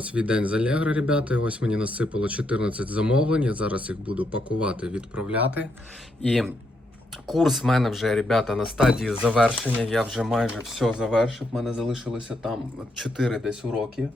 Свій день з Allegro, ребята. Ось мені насипало 14 замовлень. Я зараз їх буду пакувати, відправляти. І курс в мене вже, ребята, на стадії завершення. Я вже майже все завершив. У мене залишилося там 4 десь уроки.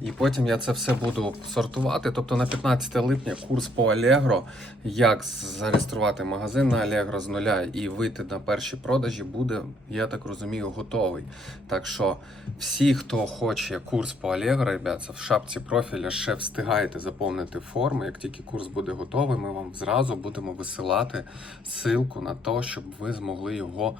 І потім я це все буду сортувати. Тобто на 15 липня курс по Allegro, як зареєструвати магазин на Allegro з нуля і вийти на перші продажі, буде, я так розумію, готовий. Так що всі, хто хоче курс по Allegro, ребят, це в шапці профіля ще встигаєте заповнити форму. Як тільки курс буде готовий, ми вам зразу будемо висилати ссылку на те, щоб ви змогли його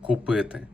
купити.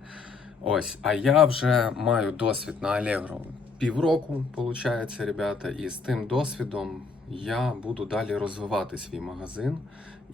Ось, а я вже маю досвід на Allegro півроку, виходить, ребята, і з тим досвідом я буду далі розвивати свій магазин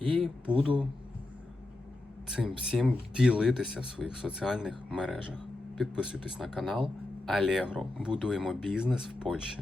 і буду цим всім ділитися в своїх соціальних мережах. Підписуйтесь на канал Allegro. Будуємо бізнес в Польщі.